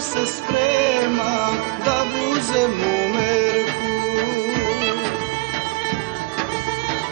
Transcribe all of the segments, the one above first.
se spremam da buzem u merku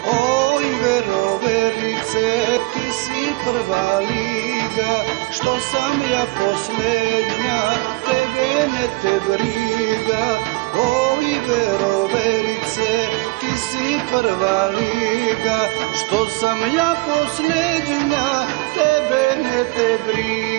Oj veroverice, ti si prva liga Što sam ja posljednja, tebe ne te briga. Oj veroverice, ti si prva liga Što sam ja posljednja, tebe ne te briga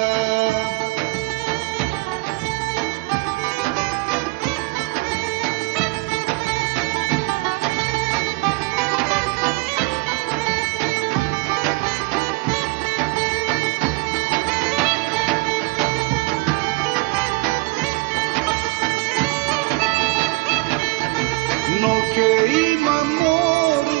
imam moru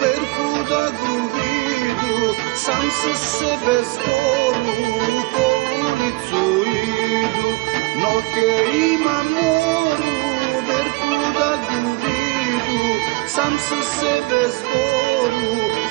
Verkuda grubidu Sam se sebe sporu Po ulicu idu. Noge imam Sam se sebe sporu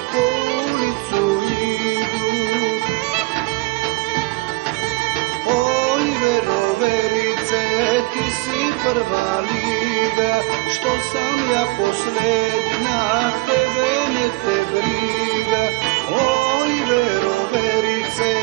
че ти си прва лига, що съм я последна, тебе не те брига. Ой, веро, верице,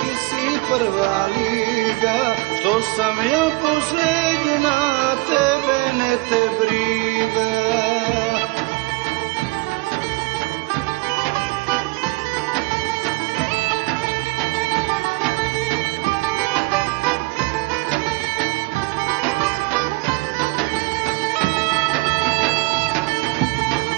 ти си прва лига, що съм я последна, тебе не те брига.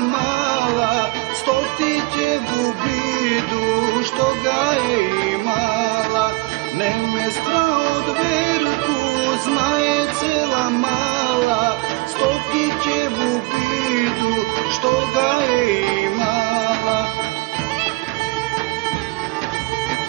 Mala, stotiće gubidu što ga je imala. Ne me strah od verku, zna je cela mala, stotiće gubidu što ga je imala.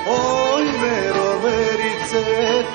Oj, veroverice,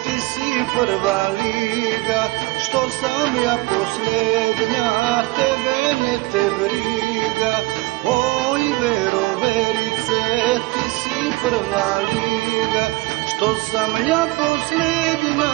ti si prva liga, što sam ja posljednja, tebe ne te briga. Oj, veroverice, ti si prva liga, što sam ja posljednja,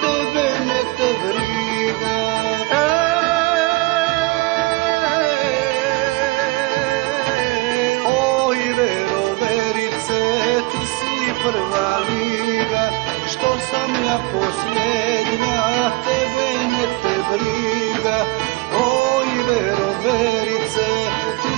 tebe ne te briga. Ej, oj, veroverice, ti si prva liga, što sam ja posljednja, tebe ne te briga.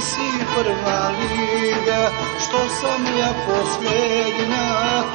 Si prva liga, što sam ja posljednja,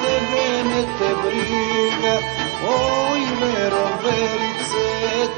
tebe ne te briga. Oj, veroverice,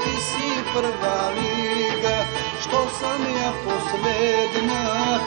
ti si prva liga, što sam ja posljednja,